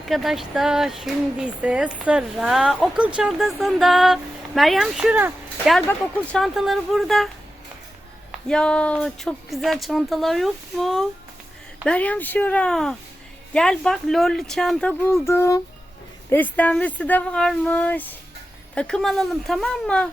arkadaşlar. Şimdi ise sıra okul çantasında. Meryem şura. Gel bak okul çantaları burada. Ya çok güzel çantalar yok mu? Meryem şura. Gel bak lollu çanta buldum. Beslenmesi de varmış. Takım alalım tamam mı?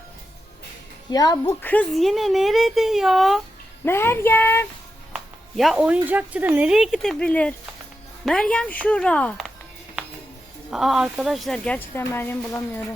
Ya bu kız yine nerede ya? Meryem. Ya oyuncakçı da nereye gidebilir? Meryem Şura. Aa arkadaşlar gerçekten Meryem bulamıyorum.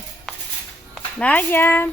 Meryem.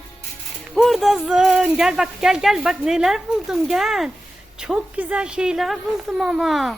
Buradasın. Gel bak gel gel bak neler buldum gel. Çok güzel şeyler buldum ama.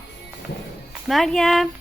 Meryem.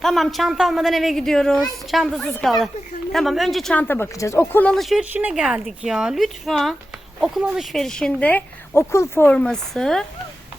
Tamam çanta almadan eve gidiyoruz. Çantasız kaldı. Tamam önce çanta bakacağız. Okul alışverişine geldik ya lütfen. Okul alışverişinde okul forması,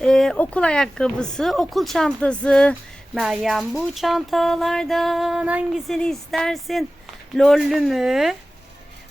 e, okul ayakkabısı, okul çantası. Meryem bu çantalardan hangisini istersin? Lollü mü?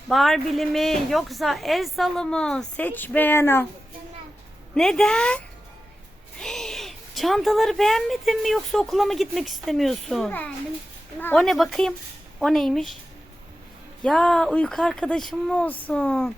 Barbie'li mi yoksa el salı mı? Seç beğen al. Neden? Çantaları beğenmedin mi yoksa okula mı gitmek istemiyorsun? Beğendim. O ne bakayım? O neymiş? Ya uyku arkadaşım mı olsun?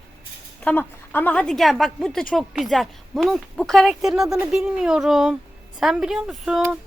Tamam ama hadi gel bak bu da çok güzel. Bunun bu karakterin adını bilmiyorum. Sen biliyor musun?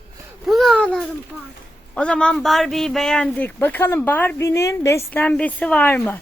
Bunu alalım bari. O zaman Barbie'yi beğendik. Bakalım Barbie'nin beslenmesi var mı?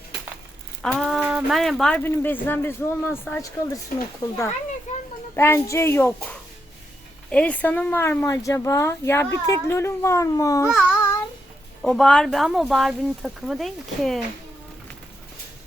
Aa Meryem Barbie'nin beslenmesi olmazsa aç kalırsın okulda. Anne sen bana Bence yok. Elsa'nın var mı acaba? Ya bir tek Lol'un var mı? var. O Barbie ama o Barbie'nin takımı değil ki.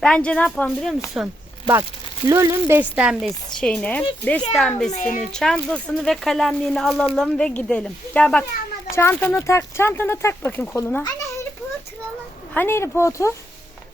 Bence ne yapalım biliyor musun? Bak Lol'ün beslenmesi şeyine, beslenmesini, çantasını ve kalemliğini alalım ve gidelim. Gel bak çantanı tak, çantanı tak bakayım koluna. Anne Harry Potter alalım. Hani Harry Potter?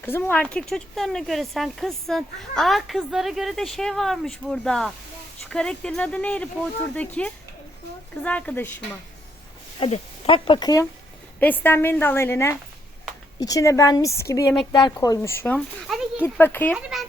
Kızım o erkek çocuklarına göre sen kızsın. Aa kızlara göre de şey varmış burada. Şu karakterin adı ne Harry Potter'daki? Kız arkadaşı mı? Hadi tak bakayım. Beslenmeni de al eline. İçine ben mis gibi yemekler koymuşum. Hadi git. Git bakayım. Hadi ben.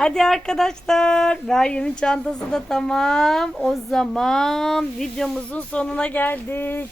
Hadi arkadaşlar. Meryem'in çantası da tamam. O zaman videomuzun sonuna geldik.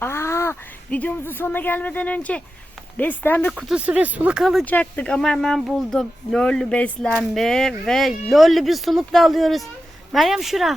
Aa, videomuzun sonuna gelmeden önce beslenme kutusu ve suluk alacaktık ama hemen buldum. Lollü beslenme ve lollü bir suluk da alıyoruz. Meryem şura.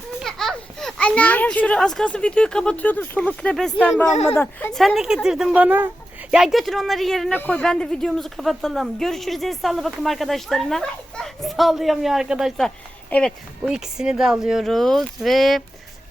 Anne. Meryem şura az kalsın videoyu kapatıyordum suluk ile beslenme almadan. Sen ne getirdin bana? Ya götür onları yerine koy. Ben de videomuzu kapatalım. Görüşürüz. El salla bakın arkadaşlarına. Sallıyorum ya arkadaşlar. Evet bu ikisini de alıyoruz ve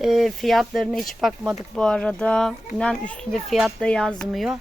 e, fiyatlarına hiç bakmadık bu arada. İnan üstünde fiyat da yazmıyor.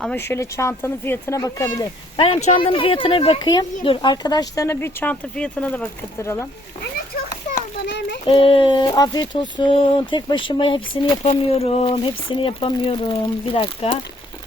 Ama şöyle çantanın fiyatına bakabilir. Ben çantanın fiyatına bir bakayım. Dur arkadaşlarına bir çanta fiyatına da bakıttıralım. Anne çok sev bana yemek. Ee, afiyet olsun. Tek başıma hepsini yapamıyorum. Hepsini yapamıyorum. Bir dakika.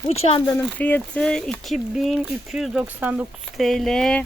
Bu çantanın fiyatı 2299 TL.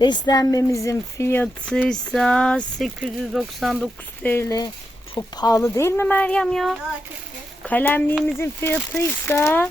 Beslenmemizin fiyatı ise 899 TL. Çok pahalı değil mi Meryem ya? Kalemliğimizin fiyatı ise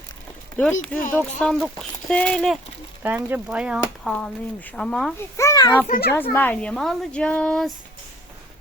499 TL. Bence bayağı pahalıymış ama Sen ne yapacağız? Meryem'i alacağız.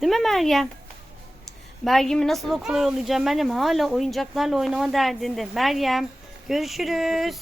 Değil mi Meryem? Meryem'i nasıl okula yollayacağım? Meryem hala oyuncaklarla oynama derdinde. Meryem görüşürüz.